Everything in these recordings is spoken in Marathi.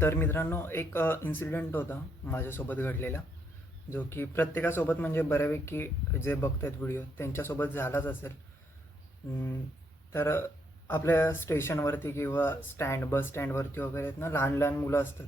तर मित्रांनो एक इन्सिडेंट होता माझ्यासोबत घडलेला जो की प्रत्येकासोबत म्हणजे बऱ्यापैकी जे बघतायत व्हिडिओ त्यांच्यासोबत झालाच असेल. तर आपल्या स्टेशनवरती किंवा स्टँड बस स्टँडवरती वगैरे आहेत ना लहान लहान मुलं असतात.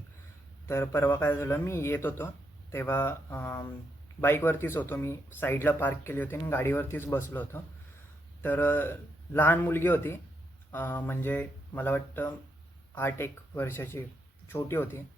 तर परवा काय झालं मी येत होतो तेव्हा बाईकवरतीच होतो मी साईडला पार्क केली होती आणि गाडीवरतीच बसलो होतो. तर लहान मुलगी होती म्हणजे मला वाटतं आठ एक वर्षाची. छोटी होती.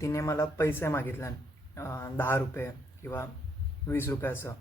तिने मला पैसे मागितले दहा रुपये किंवा वीस रुपये असं.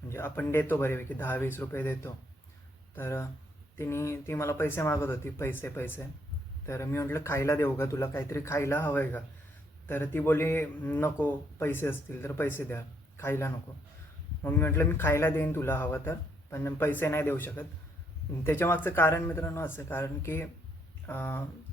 म्हणजे आपण देतो बरेपैकी दहा वीस रुपये देतो. तर तिने ती मला पैसे मागत होती पैसे पैसे. तर मी म्हटलं खायला देऊ का? तुला काहीतरी खायला हवं आहे का? तर ती बोलली नको पैसे असतील तर पैसे द्या. खायला नको. मग मी म्हटलं मी खायला देईन तुला हवं तर पण पैसे नाही देऊ शकत. त्याच्या मागचं कारण मित्रांनो असं कारण की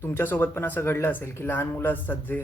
तुमच्यासोबत पण असं घडलं असेल की लहान मुलं असतात जे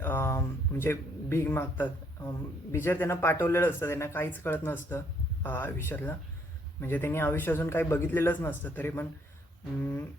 म्हणजे भीक मागतात. बिचार त्यांना पाठवलेलं असतं त्यांना काहीच कळत नसतं आयुष्यातला आयुष्यातलं. म्हणजे त्यांनी आयुष्य अजून काही बघितलेलंच नसतं तरी पण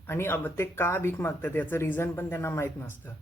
आणि ते का भीक मागतात याचं रिझन पण त्यांना माहीत नसतं.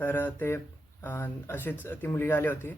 तर ते अशीच ती मुलगी आली होती.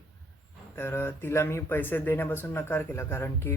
तर तिला मी पैसे देण्यापासून नकार केला कारण की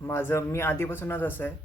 माझं मी आधीपासूनच असं आहे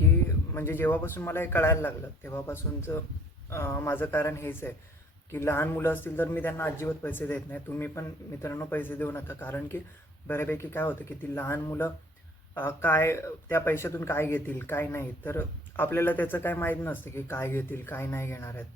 की म्हणजे जेव्हापासून मला हे कळायला लागलं तेव्हापासूनचं माझं कारण हेच आहे की लहान मुलं असतील तर मी त्यांना अजिबात पैसे देत नाही. तुम्ही पण मित्रांनो पैसे देऊ नका. कारण की बऱ्यापैकी काय होतं की ती लहान मुलं काय त्या पैशातून काय घेतील काय नाही. तर आपल्याला त्याचं काय माहीत नसतं की काय घेतील काय नाही घेणार आहेत.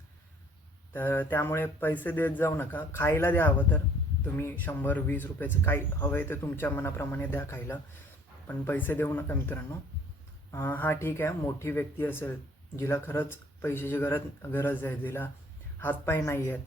तर त्यामुळे पैसे देत जाऊ नका. खायला द्या हवं तर तुम्ही शंभर वीस रुपयाचं काही हवं आहे ते तुमच्या मनाप्रमाणे द्या खायला. पण पैसे देऊ नका मित्रांनो. हां ठीक आहे. मोठी व्यक्ती असेल जिला खरंच पैशाची गरज गरज आहे. जिला हातपाय नाही आहेत.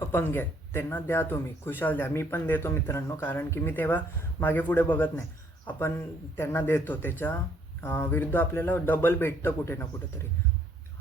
अपंग आहेत. त्यांना द्या तुम्ही. खुशाल द्या. मी पण देतो मित्रांनो कारण की मी तेव्हा मागे पुढे बघत नाही. आपण त्यांना देतो. त्याच्या विरुद्ध आपल्याला डबल भेटतं कुठे ना कुठेतरी.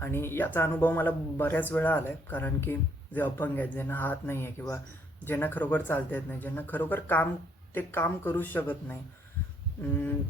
आणि याचा अनुभव मला बऱ्याच वेळा आला आहे कारण की जे अपंग आहेत ज्यांना हात नाही आहे किंवा ज्यांना खरोखर चालता येत नाही ज्यांना खरोखर काम ते काम करूच शकत नाही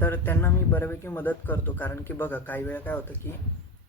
तर त्यांना मी बऱ्यापैकी मदत करतो. कारण की बघा काही वेळा काय होतं की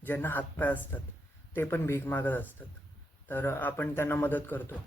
ज्यांना हातपाय असतात ते पण भीक मागत असतात. तर आपण त्यांना मदत करतो.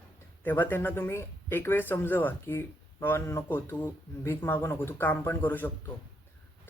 तेव्हा त्यांना तुम्ही एक वेळ समजवा की बाबा नको तू भीक मागू नको तू काम पण करू शकतो.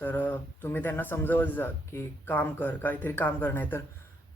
तर तुम्ही त्यांना समजवत जा की काम कर काहीतरी काम कर नाही तर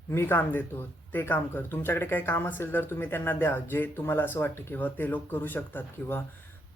मी काम देतो ते काम कर. तुमच्याकडे काही काम असेल तर तुम्ही त्यांना द्या जे तुम्हाला असं वाटतं किंवा ते लोक करू शकतात किंवा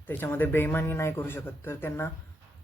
त्याच्यामध्ये बेईमानी नाही करू शकत. तर त्यांना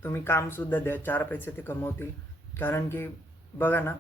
तुम्ही कामसुद्धा द्या चार पैसे ते कमवतील. कारण की बघा ना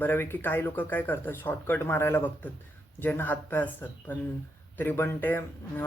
बऱ्यापैकी काही लोक काय करतात शॉर्टकट मारायला बघतात ज्यांना हातपाय असतात. पण तरी पण ते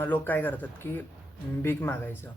लोक काय करतात की भीक मागायचं.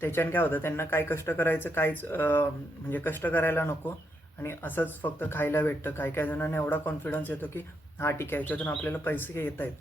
त्याच्याने काय होतं त्यांना काय कष्ट करायचं काहीच म्हणजे कष्ट करायला नको. आणि असंच फक्त खायला भेटतं. काही काही जणांना एवढा कॉन्फिडन्स येतो की हा ठीक आहे याच्यातून आपल्याला पैसे येत आहेत.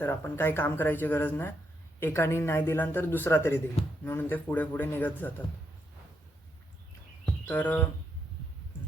तर आपण काही काम करायची गरज नाही. एकाने नाही दिला तर दुसरा तरी देईल. म्हणून ते पुढे पुढे निघत जातात. तर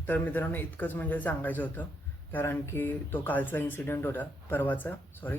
तर मित्रांनो इतकंच म्हणजे सांगायचं होतं. कारण की तो कालचा इन्सिडेंट होता परवाचा सॉरी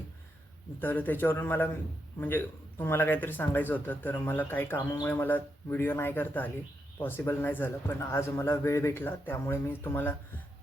तर त्याच्यावरून मला म्हणजे तुम्हाला काहीतरी सांगायचं होतं. तर मला काही कामामुळे मला व्हिडिओ नाही करता आली. पॉसिबल नाही झालं. पण आज मला वेळ भेटला त्यामुळे मी तुम्हाला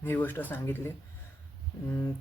ही गोष्ट सांगितली.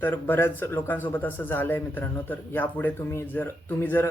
तर बऱ्याच लोकांसोबत असं झालं आहे मित्रांनो. तर यापुढे तुम्ही जर तुम्ही जर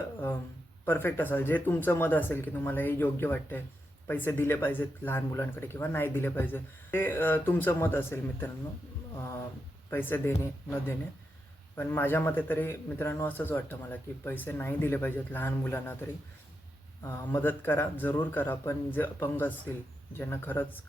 परफेक्ट असाल जे तुमचं मत असेल की तुम्हाला हे योग्य वाटतंय पैसे दिले पाहिजेत लहान मुलांकडे किंवा नाही दिले पाहिजे ते तुमचं मत असेल मित्रांनो. पैसे देणे न देणे. पण माझ्या मते तरी मित्रांनो असंच वाटतं मला की पैसे नाही दिले पाहिजेत लहान मुलांना तरी. मदत करा जरूर करा पण जे अपंग असतील ज्यांना खरंच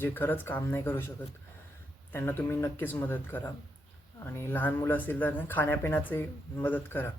जे खरंच काम नाही करू शकत त्यांना तुम्ही नक्कीच मदत करा. आणि लहान मुलं असतील तर खाण्यापिण्याची मदत करा.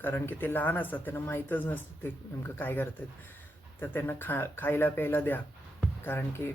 कारण की ते लहान असतात त्यांना माहीतच नसतं ते नेमकं काय करतात. तर त्यांना खा खायला प्यायला द्या. कारण की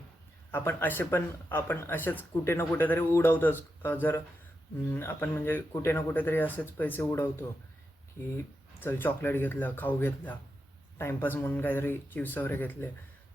आपण असे पण आपण असेच कुठे ना कुठेतरी उडवतोच. जर आपण म्हणजे कुठे ना कुठेतरी असेच पैसे उडवतो की चल चॉकलेट घेतलं खाऊ घेतला टाईमपास म्हणून काहीतरी चिप्स वगैरे घेतले.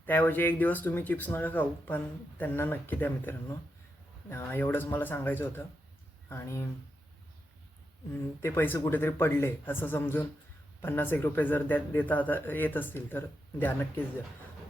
त्याऐवजी एक दिवस तुम्ही चिप्स नका खाऊ पण त्यांना नक्की द्या मित्रांनो. एवढंच मला सांगायचं होतं. आणि ते पैसे कुठेतरी पडले असं समजून पन्नास एक रुपये जर द्या देता आता येत असतील तर द्या नक्कीच द्या.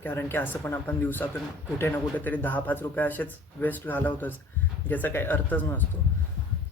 कारण की असं पण आपण दिवसातून कुठे ना कुठे तरी दहा पाच रुपये असेच वेस्ट घालवतोच ज्याचा काही अर्थच नसतो.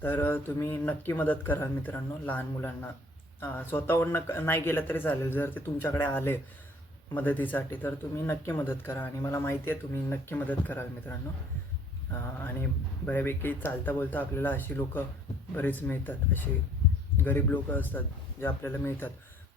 तर तुम्ही नक्की मदत करा मित्रांनो लहान मुलांना. स्वतःहून नाही केलं तरी चालेल. जर ते तुमच्याकडे आले मदतीसाठी तर तुम्ही नक्की मदत करा. आणि मला माहिती आहे तुम्ही नक्की मदत कराल मित्रांनो. आणि बऱ्यापैकी चालता बोलता आपल्याला अशी लोकं बरीच मिळतात अशी गरीब लोक असतात जे आपल्याला मिळतात.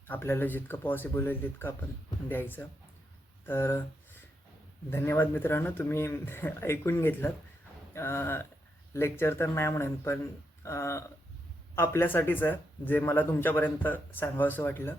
आपल्याला जितकं पॉसिबल होईल तितकं आपण द्यायचं. तर धन्यवाद मित्रांनो तुम्ही ऐकून घेतलात. लेक्चर तर नाही म्हणेन पण आपल्यासाठीच आहे जे मला तुमच्यापर्यंत सांगावंसं वाटलं.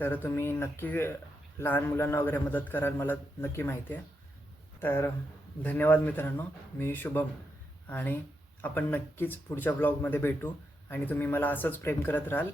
तर तुम्ही नक्की लहान मुलांना वगैरे मदत कराल मला नक्की माहिती आहे. तर धन्यवाद मित्रांनो मी शुभम. आणि आपण नक्कीच पुढच्या ब्लॉगमध्ये भेटू. आणि तुम्ही मला असंच प्रेम करत राहाल.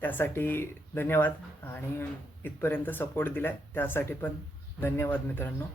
त्यासाठी धन्यवाद आणि इथपर्यंत सपोर्ट दिला आहे त्यासाठी पण धन्यवाद मित्रांनो.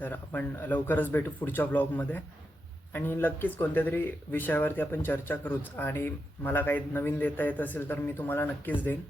तर आपण लवकरच भेटू पुढच्या ब्लॉगमध्ये आणि नक्कीच कोणत्या तरी विषयावरती आपण चर्चा करूच. आणि मला काही नवीन देता येत असेल तर मी तुम्हाला नक्कीच देईन.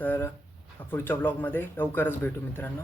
तर पुढच्या ब्लॉगमध्ये लवकरच भेटू मित्रांनो.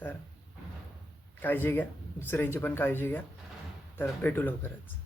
तर काळजी घ्या. दुसऱ्यांची पण काळजी घ्या. तर भेटू लवकरच.